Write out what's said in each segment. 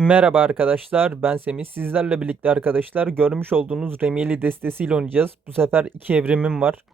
Merhaba arkadaşlar, ben Semih. Sizlerle birlikte arkadaşlar görmüş olduğunuz Remeli destesiyle oynayacağız. Bu sefer iki evrimim var.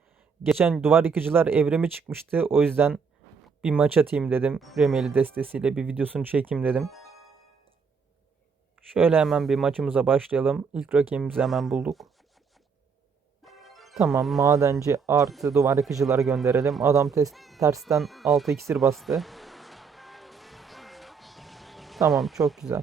Geçen duvar yıkıcılar evrimi çıkmıştı. O yüzden bir maç atayım dedim. Remeli destesiyle bir videosunu çekeyim dedim. Şöyle hemen bir maçımıza başlayalım. İlk rakibimizi hemen bulduk. Tamam, madenci artı duvar yıkıcıları gönderelim. Adam tersten 6 iksir bastı. Tamam, çok güzel.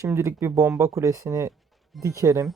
Şimdilik bir bomba kulesini dikelim.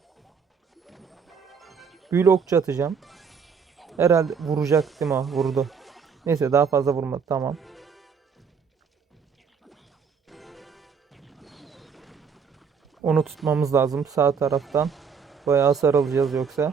Büyülü okçu atacağım. Herhalde vuracak değil mi? o? Vurdu. Neyse daha fazla vurmadı. Tamam. Onu tutmamız lazım sağ taraftan. Bayağı hasar alacağız yoksa.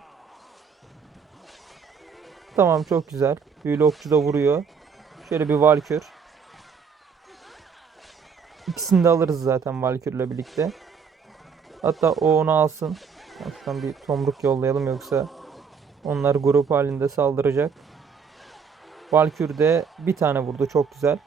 Tamam çok güzel. Büyülü okçu da vuruyor. Şöyle bir valkür. İkisini de alırız zaten Valkür'le birlikte. Hatta o onu alsın. Hatta bir tomruk yollayalım yoksa onlar grup halinde saldıracak. Valkür de bir tane vurdu. Çok güzel.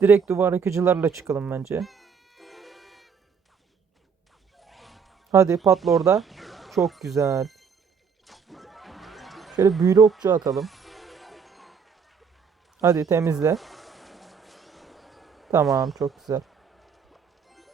Direkt duvar yıkıcılarla çıkalım bence. Hadi patla orada. Çok güzel. Şöyle büyülü okçu atalım. Hadi temizle. Tamam çok güzel.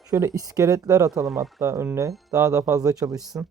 Şöyle iskeletler atalım hatta önüne. Daha da fazla çalışsın.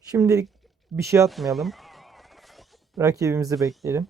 Şimdilik bir şey atmayalım. Rakibimizi bekleyelim.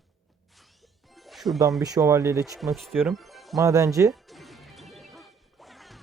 Şuradan bir şövalyeyle çıkmak istiyorum. Madenci.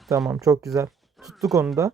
Tamam çok güzel. Tuttuk onu da.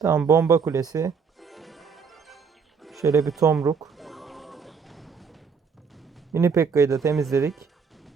Tamam bomba kulesi. Şöyle bir tomruk. Mini Pekka'yı da temizledik.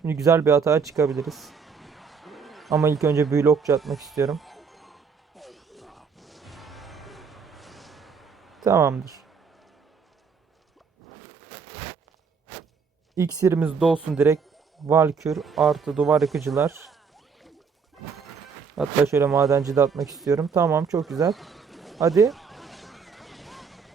Şimdi güzel bir hata çıkabiliriz. Ama ilk önce büyülü okçu atmak istiyorum. Tamamdır. İksirimiz dolsun direkt. Valkür artı duvar yıkıcılar. Hatta şöyle madenci de atmak istiyorum. Tamam çok güzel. Hadi.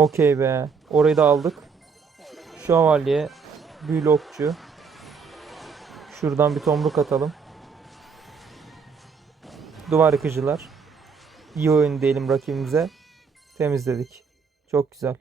Okey be. Orayı da aldık. Şövalye. Büyülü okçu. Şuradan bir tomruk atalım. Duvar yıkıcılar. İyi oyun diyelim rakibimize. Temizledik. Çok güzel.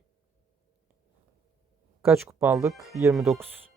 Kaç kupa aldık? 29.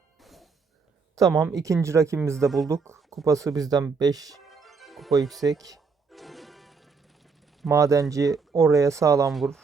Tamam. ikinci rakibimizi de bulduk. Kupası bizden 5 kupa yüksek. Madenci oraya sağlam vur.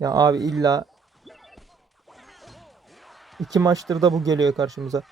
Ya abi illa iki maçtır da bu geliyor karşımıza.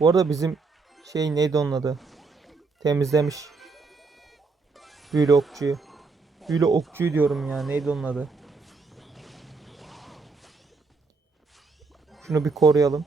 Bu arada bizim şey neydi onun adı? Temizlemiş. Büyülü okçuyu. Büyülü okçuyu diyorum ya. Neydi onun adı? Şunu bir koruyalım.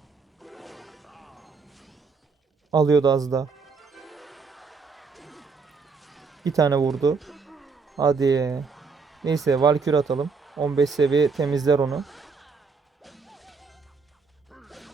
Alıyordu az daha. Bir tane vurdu. Hadi. Neyse Valkür atalım. 15 seviye temizler onu.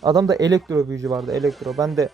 Adamda elektro büyücü vardı. Elektro. Ben de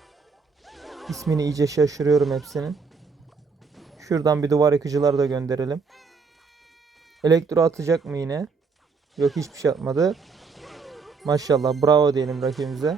ismini iyice şaşırıyorum hepsinin. Şuradan bir duvar yıkıcılar da gönderelim. Elektro atacak mı yine? Yok hiçbir şey atmadı. Maşallah bravo diyelim rakibimize.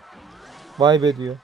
Vay be diyor.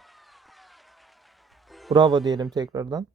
Bravo diyelim tekrardan.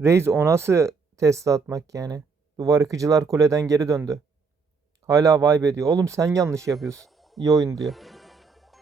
Reis o nasıl test atmak yani? Duvar yıkıcılar kuleden geri döndü. Hala vay be diyor. Oğlum sen yanlış yapıyorsun. İyi oyun diyor.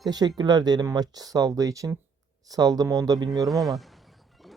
Teşekkürler diyelim maçı saldığı için. Saldı mı onu da bilmiyorum ama.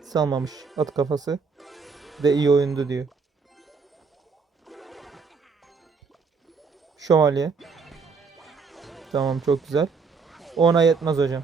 Salmamış. At kafası. De iyi oyundu diyor. Şövalye. Tamam çok güzel. Ona yetmez hocam.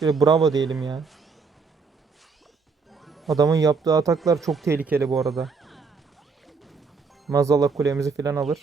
Şöyle bravo diyelim ya. Adamın yaptığı ataklar çok tehlikeli bu arada. Mazala kulemizi filan alır.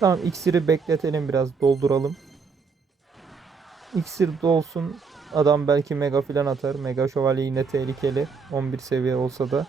Tamam iksiri bekletelim biraz dolduralım. İksir dolsun. Adam belki mega filan atar. Mega şövalye yine tehlikeli. 11 seviye olsa da.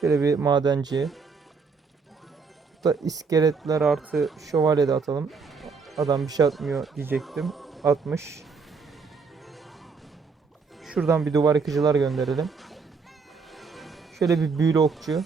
Şöyle bir madenci. Hatta iskeletler artı şövalye de atalım. Adam bir şey atmıyor diyecektim. Atmış. Şuradan bir duvar yıkıcılar gönderelim. Şöyle bir büyülü okçu.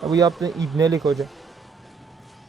Ha, bu yaptığın ibnelik hoca.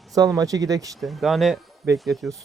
Sal maçı gidek işte. Daha ne bekletiyorsun?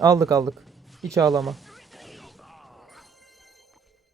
Aldık aldık. Hiç ağlama.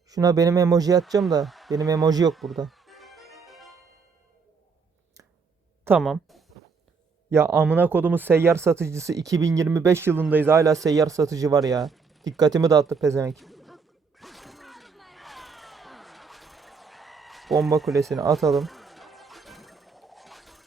Şuna benim emoji atacağım da benim emoji yok burada. Tamam. Ya amına kodumu seyyar satıcısı 2025 yılındayız hala seyyar satıcı var ya. Dikkatimi dağıttı pezemek. Bomba kulesini atalım.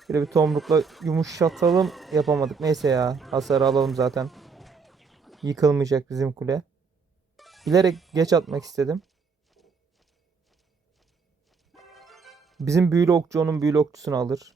Şöyle bir tomrukla yumuşatalım. Yapamadık. Neyse ya. Hasar alalım zaten. Yıkılmayacak bizim kule. Bilerek geç atmak istedim. Bizim büyülü okçu onun büyülü okçusunu alır.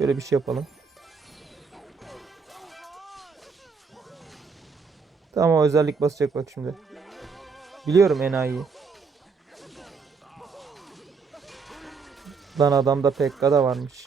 Böyle bir şey yapalım. Tamam o özellik basacak bak şimdi. Biliyorum enayi. Lan adamda Pekka da varmış.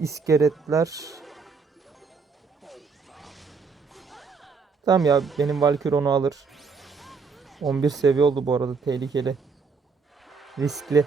İskeletler. Tamam ya benim Valkyr onu alır. 11 seviye oldu bu arada tehlikeli. Riskli.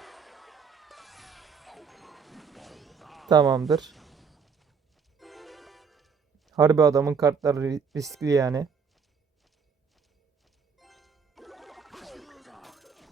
Tamamdır. Harbi adamın kartları ri- riskli yani.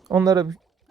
Onlara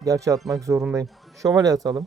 gerçi atmak zorundayım. Şövalye atalım.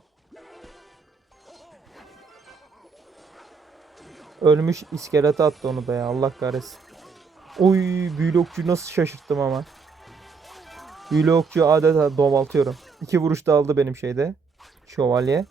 Ölmüş iskelete attı onu da ya Allah kahretsin. Oy büyülü okçuyu nasıl şaşırttım ama. Büyülü okçuyu adeta domaltıyorum. İki vuruş da aldı benim şeyde. Şövalye.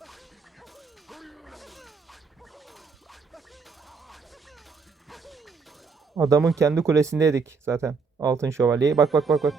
Adamın kendi kulesindeydik zaten. Altın şövalyeyi. Bak bak bak bak.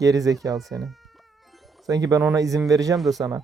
Geri zekalı seni. Sanki ben ona izin vereceğim de sana.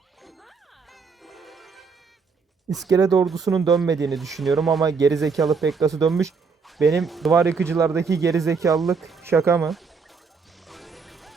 İskelet ordusunun dönmediğini düşünüyorum ama geri zekalı Pekkas'ı dönmüş. Benim duvar yıkıcılardaki geri zekalılık şaka mı?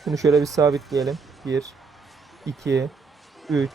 Şunu şöyle bir sabitleyelim. 1 2 3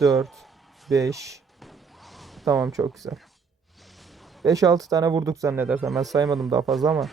4 5 Tamam çok güzel. 5-6 tane vurduk zannedersem. Ben saymadım daha fazla ama.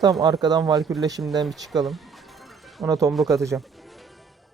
Tam arkadan Valkyrie'le şimdiden bir çıkalım. Ona tomruk atacağım.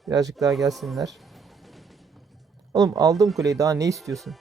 Birazcık daha gelsinler. Oğlum aldım kuleyi daha ne istiyorsun?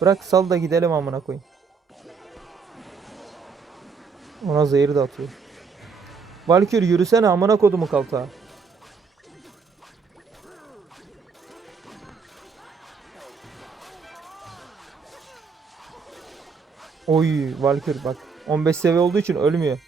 Bırak sal da gidelim amına koyayım. Ona zehir de atıyor. Valkür yürüsene amına kodumu kalta. Oy Valkür bak. 15 seviye olduğu için ölmüyor.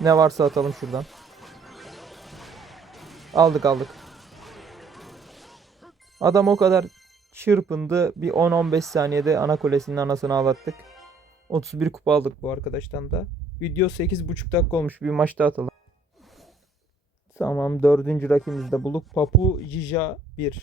Ne varsa atalım şuradan. Aldık aldık. Adam o kadar çırpındı. Bir 10-15 saniyede ana kulesinin anasını ağlattık. 31 kupa aldık bu arkadaştan da. Video 8,5 dakika olmuş. Bir maçta atalım. Tamam. Dördüncü rakibimizi de bulduk. Papu Jija 1.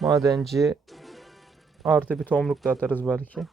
Madenci. Artı bir tomruk da atarız belki.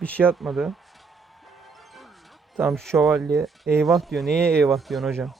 Bir şey atmadı. Tamam şövalye. Eyvah diyor. Neye eyvah diyorsun hocam?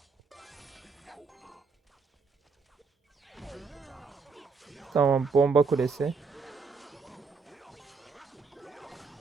Tamam bomba kulesi.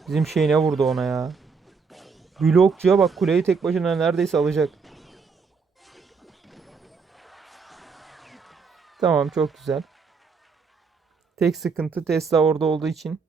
Bizim şey ne vurdu ona ya? Blokçuya bak kuleyi tek başına neredeyse alacak. Tamam çok güzel. Tek sıkıntı Tesla orada olduğu için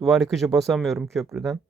duvar yıkıcı basamıyorum köprüden.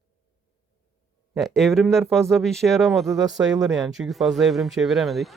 Ya evrimler fazla bir işe yaramadı da sayılır yani. Çünkü fazla evrim çeviremedik.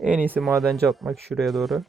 En iyisi madenci atmak şuraya doğru.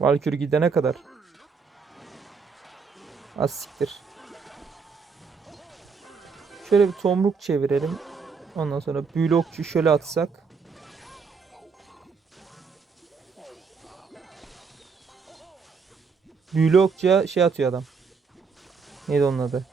Valkür gidene kadar. Az siktir. Şöyle bir tomruk çevirelim. Ondan sonra büyülü okçu şöyle atsak. Büyülü okçuya şey atıyor adam. Neydi onun adı?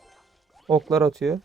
Oklar atıyor.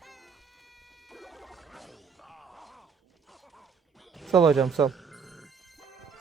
Sal hocam sal.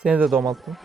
Seni de domalttım.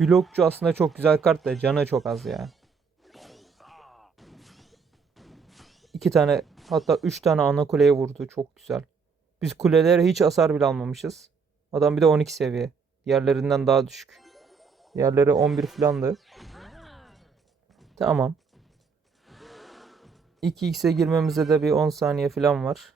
Blokçu aslında çok güzel kart da canı çok az ya. İki tane hatta üç tane ana kuleye vurdu. Çok güzel. Biz kulelere hiç hasar bile almamışız. Adam bir de 12 seviye. Diğerlerinden daha düşük. Diğerleri 11 filandı. Tamam. 2x'e girmemize de bir 10 saniye falan var.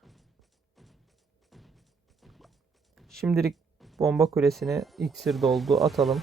Şimdilik bomba kulesini iksir doldu. Atalım.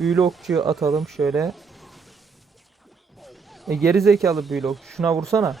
Büyülü okçuyu atalım şöyle. E geri zekalı büyülü okçu. Şuna vursana.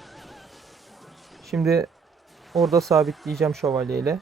Şimdi orada sabitleyeceğim şövalyeyle.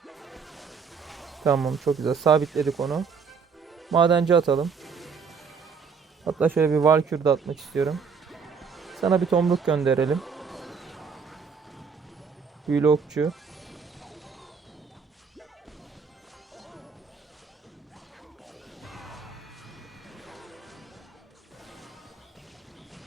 Tamam çok güzel. Sabitledik onu. Madenci atalım. Hatta şöyle bir Valkür de atmak istiyorum. Sana bir tomruk gönderelim. Büyülü okçu.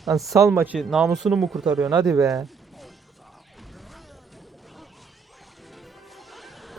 Lan sal maçı. Namusunu mu kurtarıyorsun? Hadi be.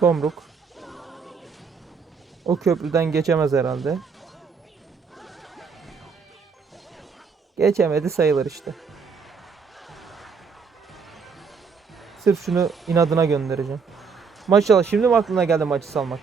Tomruk. O köprüden geçemez herhalde. Geçemedi sayılır işte. Sırf şunu inadına göndereceğim. Maşallah şimdi mi aklına geldi maçı salmak?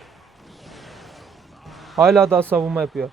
Hala daha savunma yapıyor.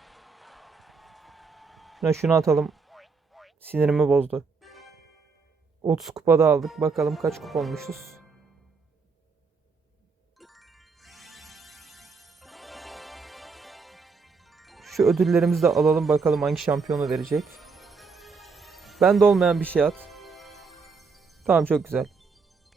Şuna şunu atalım. Sinirimi bozdu. 30 kupada aldık. Bakalım kaç kupa olmuşuz. Şu ödüllerimizi de alalım bakalım hangi şampiyonu verecek. Bende olmayan bir şey at. Tamam çok güzel.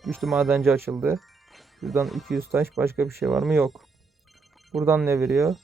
Güçlü madenci açıldı. Buradan 200 taş başka bir şey var mı? Yok. Buradan ne veriyor?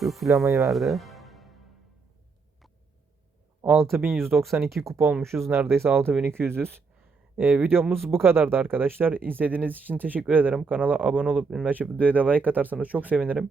Şu flamayı verdi. 6192 kupa olmuşuz. Neredeyse 6200'üz. Ee, videomuz bu kadardı arkadaşlar. İzlediğiniz için teşekkür ederim. Kanala abone olup bilmem açıp videoya da like atarsanız çok sevinirim.